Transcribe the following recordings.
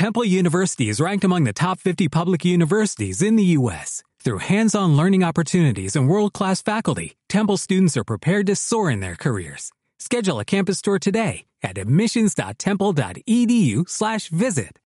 Temple University is ranked among the top 50 public universities in the U.S. Through hands-on learning opportunities and world-class faculty, Temple students are prepared to soar in their careers. Schedule a campus tour today at admissions.temple.edu/visit.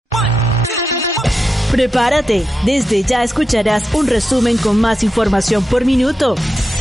Prepárate, desde ya escucharás un resumen con más información por minuto.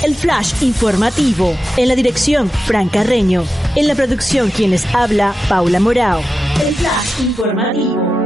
El flash informativo. En la dirección, Fran Carreño. En la producción, quien les habla, Paula Morao. El flash informativo.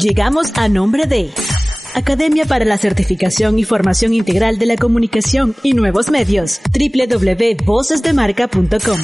Llegamos a nombre de Academia para la Certificación y Formación Integral de la Comunicación y Nuevos Medios. www.vocesdemarca.com.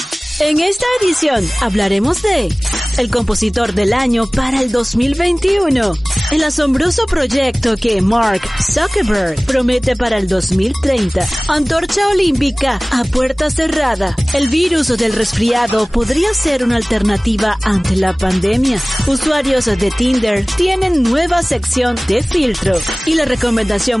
En esta edición hablaremos de el compositor del año para el 2021, el asombroso proyecto que Mark Zuckerberg promete para el 2030, antorcha olímpica a puerta cerrada, el virus del resfriado podría ser una alternativa ante la pandemia, usuarios de Tinder tienen nueva sección de filtro y la recomendación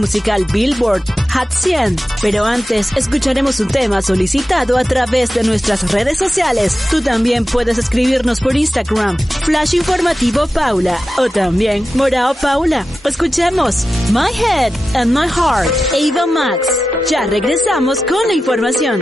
musical Billboard Hat 100, pero antes escucharemos un tema solicitado a través de nuestras redes sociales. Tú también puedes escribirnos por Instagram, Flash Informativo Paula, o también Paula. Escuchemos My Head and My Heart, Ava Max. Ya regresamos con la información.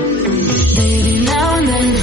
Baby, now and then,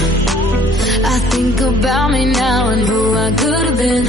I think about me now and who I could have been.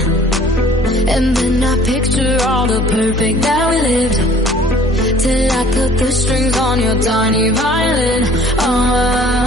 And then I picture all the perfect that we lived. Till I cut the strings on your tiny violin. Oh,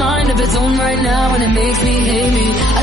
mind of its own right now and it makes me hate me.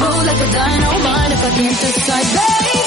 Move like a dynamite if I can't decide, babe.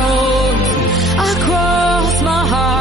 road across my heart.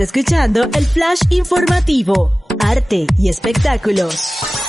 Escuchando el flash informativo, arte y espectáculos.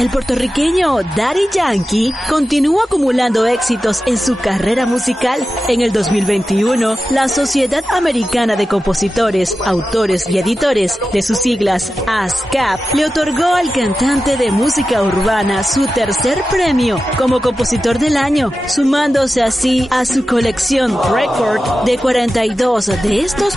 El puertorriqueño Daddy Yankee continúa acumulando éxitos en su carrera musical. En el 2021, la Sociedad Americana de Compositores, Autores y Editores, de sus siglas ASCAP, le otorgó al cantante de música urbana su tercer premio como compositor del año, sumándose así a su colección Record de 42 de estos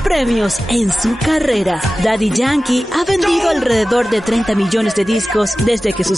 premios en su carrera. Daddy Yankee ha vendido alrededor de 30 millones de discos desde que su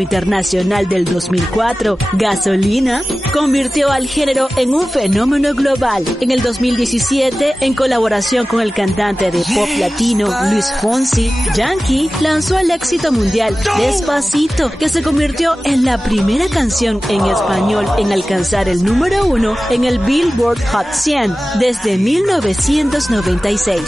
internacional del 2004, Gasolina, convirtió al género en un fenómeno global. En el 2017, en colaboración con el cantante de pop latino Luis Fonsi, Yankee lanzó el éxito mundial Despacito, que se convirtió en la primera canción en español en alcanzar el número uno en el Billboard Hot 100 desde 1996.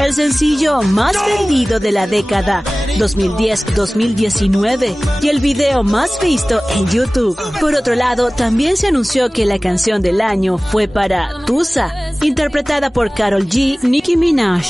El sencillo más vendido de la década 2010-2019 y el video más visto en YouTube. Por otro lado, también se anunció que la canción del año fue para Tusa, interpretada por Carol G, Nicki Minaj,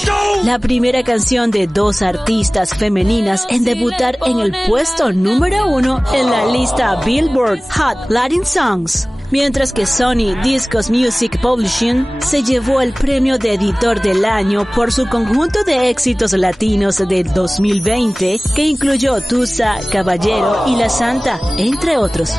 la primera canción de dos artistas femeninas en debutar en el puesto número uno en la lista Billboard Hot Latin Songs mientras que Sony Discos Music Publishing se llevó el premio de editor del año por su conjunto de éxitos latinos de 2020 que incluyó Tusa, Caballero y La Santa, entre otros.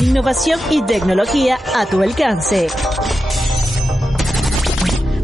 Innovación y tecnología a tu alcance.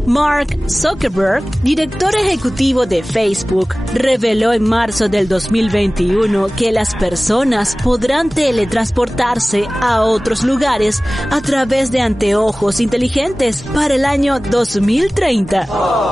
Mark Zuckerberg, director ejecutivo de Facebook, reveló en marzo del 2021 que las personas podrán teletransportarse a otros lugares a través de anteojos inteligentes para el año 2030.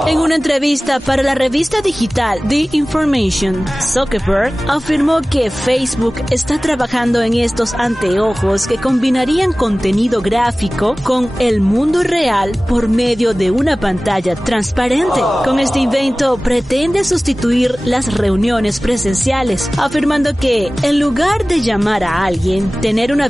En una entrevista para la revista digital The Information, Zuckerberg afirmó que Facebook está trabajando en estos anteojos que combinarían contenido gráfico con el mundo real por medio de una pantalla pantalla transparente. Con este invento pretende sustituir las reuniones presenciales, afirmando que en lugar de llamar a alguien, tener una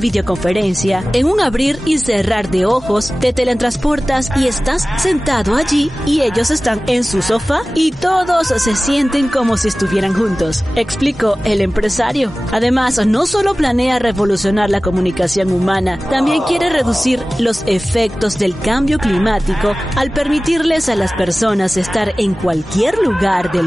videoconferencia, en un abrir y cerrar de ojos, te teletransportas y estás sentado allí y ellos están en su sofá y todos se sienten como si estuvieran juntos, explicó el empresario. Además, no solo planea revolucionar la comunicación humana, también quiere reducir los efectos del cambio climático al permitir permitirles a las personas estar en cualquier lugar del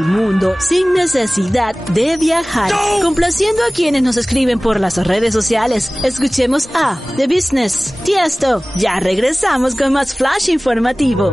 mundo sin necesidad de viajar. Complaciendo a quienes nos escriben por las redes sociales, escuchemos a The Business. Tiesto, ya regresamos con más flash informativo.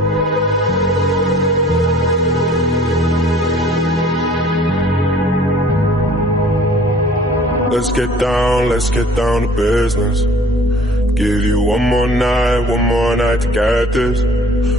Let's get down, let's get down to business. Give you one more night, one more night to get this.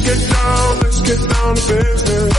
Get down, get down business.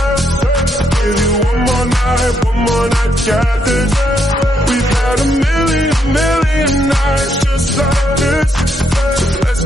One more night, one more night, just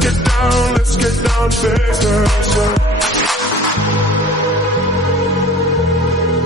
get down, get down business.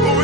Oh,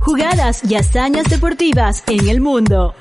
Jugadas y hazañas deportivas en el mundo.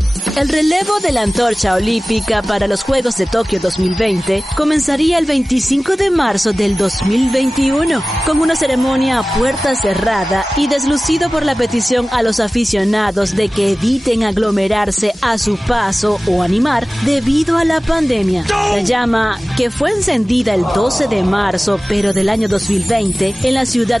El relevo de la antorcha olímpica para los Juegos de Tokio 2020 comenzaría el 25 de marzo del 2021 con una ceremonia a puerta cerrada y deslucido por la petición a los aficionados de que eviten aglomerarse a su paso o animar debido a la pandemia. La llama, que fue encendida el 12 de marzo pero del año 2020 en la ciudad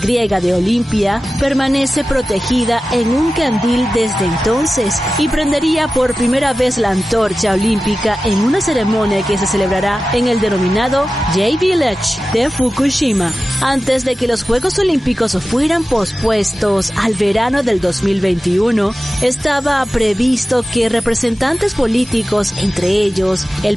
griega de Olimpia, permanece protegida en un candil desde entonces y prendería por primera vez la antorcha olímpica en una ceremonia que se celebrará en el denominado J-Village de Fukushima, antes de que los Juegos Olímpicos fueran pospuestos al verano del 2021. Estaba previsto que representantes políticos, entre ellos el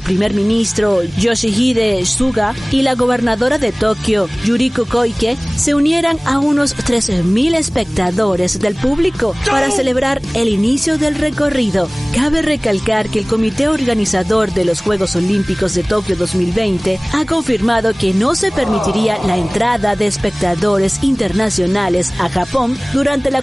primer ministro Yoshihide Suga y la gobernadora de Tokio, Yuriko Koike, se unieran a unos 13.000 espectadores del público para celebrar el inicio del recorrido. Cabe recalcar que el comité organizador de los Juegos Olímpicos de Tokio 2020 ha confirmado que no se permitiría la entrada de espectadores internacionales a Japón durante la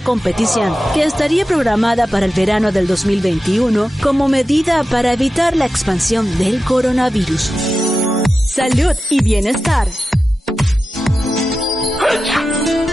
competición, que estaría programada para el verano del 2021 como medida para evitar la expansión del coronavirus. Salud y bienestar.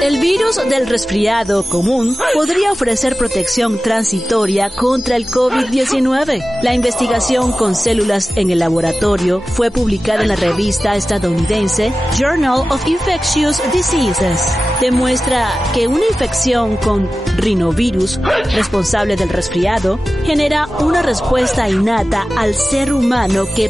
El virus del resfriado común podría ofrecer protección transitoria contra el COVID-19. La investigación con células en el laboratorio fue publicada en la revista estadounidense Journal of Infectious Diseases. Demuestra que una infección con rinovirus, responsable del resfriado, genera una respuesta innata al ser humano que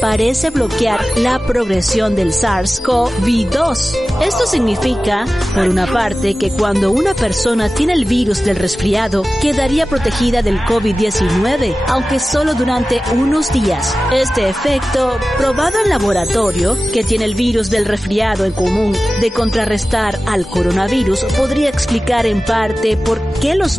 parece bloquear la progresión del SARS-CoV-2. Esto significa, por una parte, que cuando una persona tiene el virus del resfriado, quedaría protegida del COVID-19, aunque solo durante unos días. Este efecto, probado en laboratorio, que tiene el virus del resfriado en común de contrarrestar al coronavirus, podría explicar en parte por qué los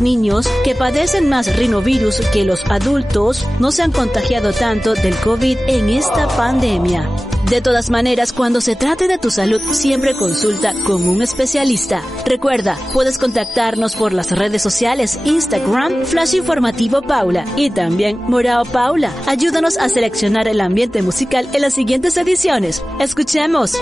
niños que padecen más rinovirus que los adultos no se han contagiado tanto del COVID en esta pandemia. De todas maneras, cuando se trate de tu salud, siempre consulta con un especialista. Recuerda, puedes contactarnos por las redes sociales, Instagram, Flash Informativo Paula y también Morao Paula. Ayúdanos a seleccionar el ambiente musical en las siguientes ediciones. Escuchemos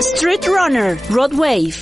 Street Runner, Road Wave.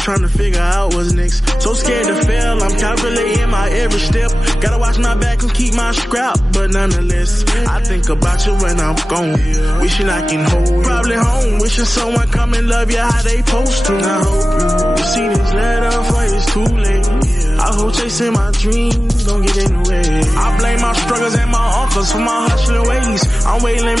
Trying to figure out what's next. So scared to fail, I'm calculating my every step. Gotta watch my back and keep my scrap, but nonetheless, I think about you when I'm gone. Wishing I can hold. Probably home, wishing someone come and love you how they supposed to. I hope you, see this letter for it's too late. I hope chasing my dreams don't get in the way. I blame my struggles and my uncles for my hustling ways. I'm waiting in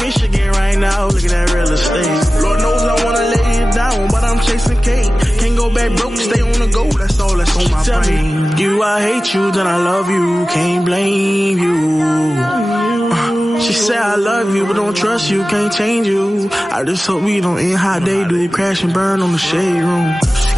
Michigan right now, look at real estate. Lord knows I wanna lay down, but I'm chasing cake. Can't go back broke, stay on the go, that's all that's on my Tell brain. Me, you, I hate you, then I love you, can't blame you. Uh, she said I love you, but don't trust you, can't change you. I just hope we don't end how they do, crash and burn on the shade room.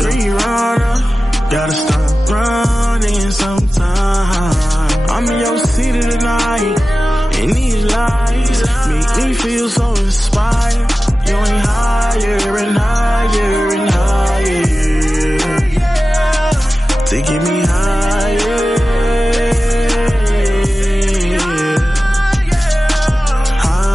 Free runner, gotta stop running sometime. I'm in your city tonight, and these lights make me feel so inspired. Going higher and higher and higher.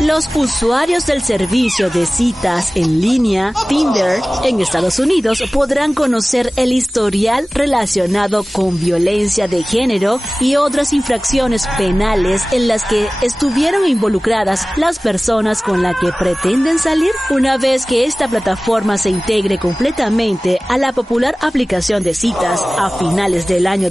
Los usuarios del servicio de citas en línea Tinder en Estados Unidos podrán conocer el historial relacionado con violencia de género y otras infracciones penales en las que estuvieron involucradas las personas con las que pretenden salir. Una vez que esta plataforma se integre completamente a la popular aplicación de citas a finales del año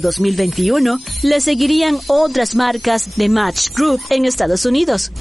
2021, le seguirían otras marcas de Match Group en Estados Unidos.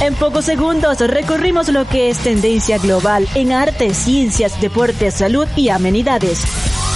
En pocos segundos recorrimos lo que es tendencia global en arte, ciencias, deportes, salud y amenidades.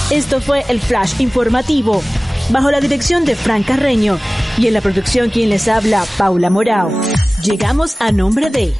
Esto fue el Flash Informativo, bajo la dirección de Frank Carreño y en la producción quien les habla, Paula Morao. Llegamos a nombre de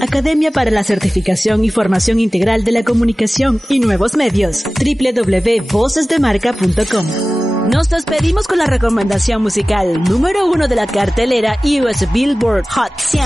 Academia para la Certificación y Formación Integral de la Comunicación y Nuevos Medios, www.vocesdemarca.com. Nos despedimos con la recomendación musical número uno de la cartelera US Billboard Hot 100,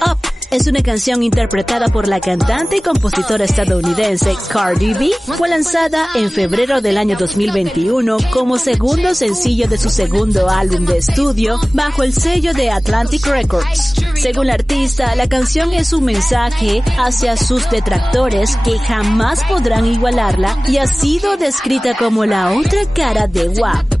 Up es una canción interpretada por la cantante y compositora estadounidense Cardi B. Fue lanzada en febrero del año 2021 como segundo sencillo de su segundo álbum de estudio bajo el sello de Atlantic Records. Según la artista, la canción es un mensaje hacia sus detractores que jamás podrán igualarla y ha sido descrita como la otra cara de WAP.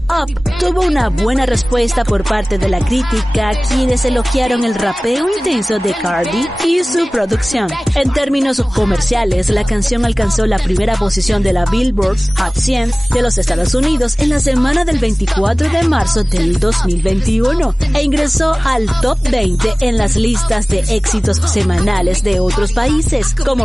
Up tuvo una buena respuesta por parte de la crítica quienes elogiaron el rapeo intenso de Cardi y su producción. En términos comerciales, la canción alcanzó la primera posición de la Billboard Hot 100 de los Estados Unidos en la semana del 24 de marzo del 2021 e ingresó al top 20 en las listas de éxitos semanales de otros países como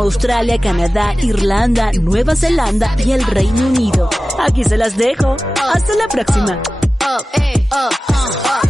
Australia, Canadá, Irlanda, Nueva Zelanda y el Reino Unido. Aquí se las dejo. Hasta la próxima.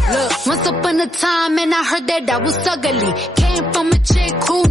Once upon a time and I heard that I was ugly. Came from a chick who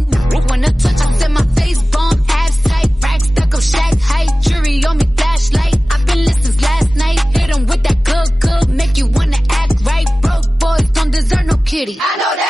when I touch, I said my face bomb, abs tight, rack stuck up, shack height, jury on me, flashlight. I've been listening last night, hit him with that good, good, make you wanna act right. Broke boys don't deserve no kitty. I know that's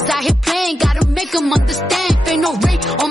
chick. Out here playing, gotta make him understand. Ain't no ring on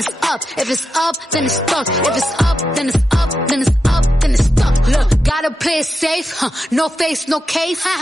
it's up. If it's up, then it's stuck. If it's up, then it's up, then it's up, then it's stuck. Look, gotta play it safe. Huh? No face, no case.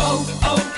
Oh, oh,